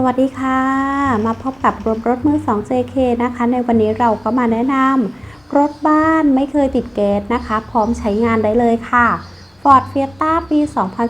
สวัสดีค่ะ มาพบกับรถรถมือ 2 JK นะคะ ในวันนี้เราก็มาแนะนำรถบ้านไม่เคยติดเกตนะคะ พร้อมใช้งานได้เลยค่ะ Ford Fiesta ปี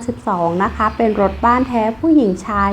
2012 นะคะ เป็นรถบ้านแท้ผู้หญิงใช้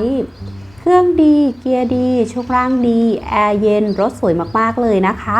เครื่องดี เกียร์ดีช่วงล่างดี แอร์เย็น รถสวยมาก ๆ เลยนะคะ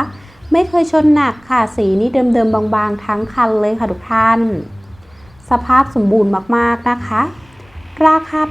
ไม่เคยชนหนักค่ะ สีนี่เดิมๆบางๆ ทั้งคันเลยค่ะทุกท่าน สภาพสมบูรณ์มากๆนะคะ ราคา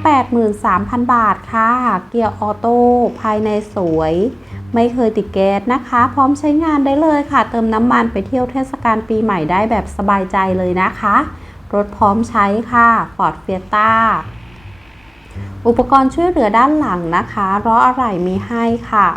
83,000 บาทค่ะ เกียร์ออโต้ภายในสวย ไม่เคยติดแก๊สนะคะ พร้อมใช้งานได้เลยค่ะ เติมน้ำมันไปเที่ยวเทศกาลปีใหม่ได้แบบสบายใจเลยนะคะ รถพร้อมใช้ค่ะ Ford Fiesta อุปกรณ์ช่วยเหลือด้านหลังนะคะล้ออะไหล่มีให้ค่ะ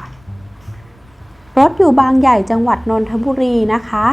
รถอยู่บางใหญ่จังหวัดนนทบุรีนะคะ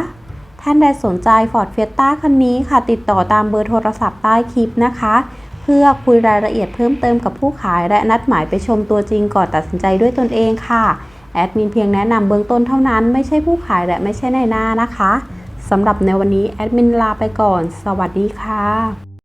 ท่านใดสนใจ Ford Fiesta คันนี้ค่ะ ติดต่อตามเบอร์โทรศัพท์ใต้คลิปนะคะ เพื่อคุยรายละเอียดเพิ่มเติมกับผู้ขาย และนัดหมายไปชมตัวจริงก่อนตัดสินใจด้วยตนเองค่ะแอดมินเพียงแนะนำเบื้องต้นเท่านั้นไม่ใช่ผู้ขายและไม่ใช่ในายหน้านะคะสำหรับในวันนี้แอดมินลาไปก่อน สวัสดีค่ะ